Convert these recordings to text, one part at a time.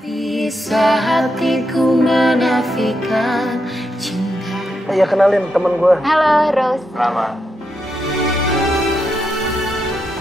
Bisa hatiku menafikan cinta Ya kenalin temen gue. Halo Rose. Lama.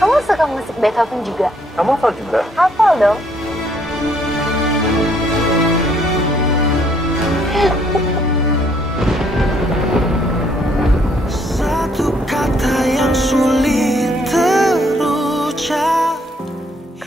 Kamu suka musik Beethoven juga? Kamu hafal juga? Hafal dong. Satu kata yang sulit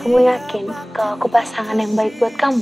Kamu yakin kalau aku pasangan yang baik buat kamu?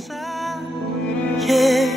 yeah.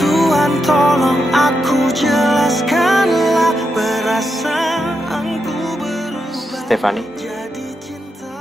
Tuhan tolong aku jelaskanlah Perasaanku berubah Stefani. jadi cinta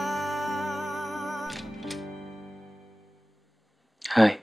Hai.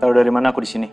Tahu dari mana aku di sini?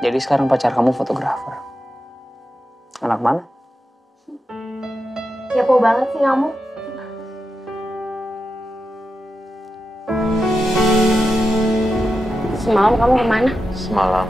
Jadi sekarang pacar kamu fotografer. Anak mana? Kepo banget sih kamu. Semalam kamu ke mana? Semalam,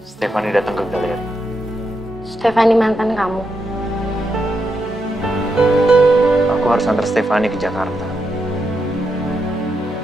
Stefani datang ke galeri. Stefani mantan kamu. Aku harus antar Stefani ke Jakarta.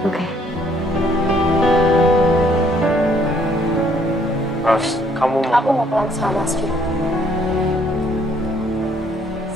Oke. Ros, kamu mau... Aku mau pulang sama Mas.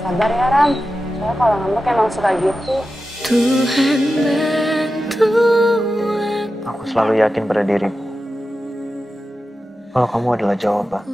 Sabar ya Ram. Saya kalau ngambek emang suka gitu. Tuhan bantu Aku selalu yakin pada diriku. Kalau kamu adalah jawaban.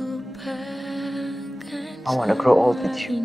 I wanna grow old with you.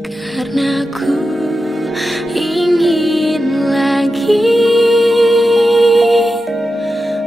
Karena ku ingin lagi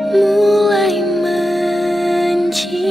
mulai mencintai.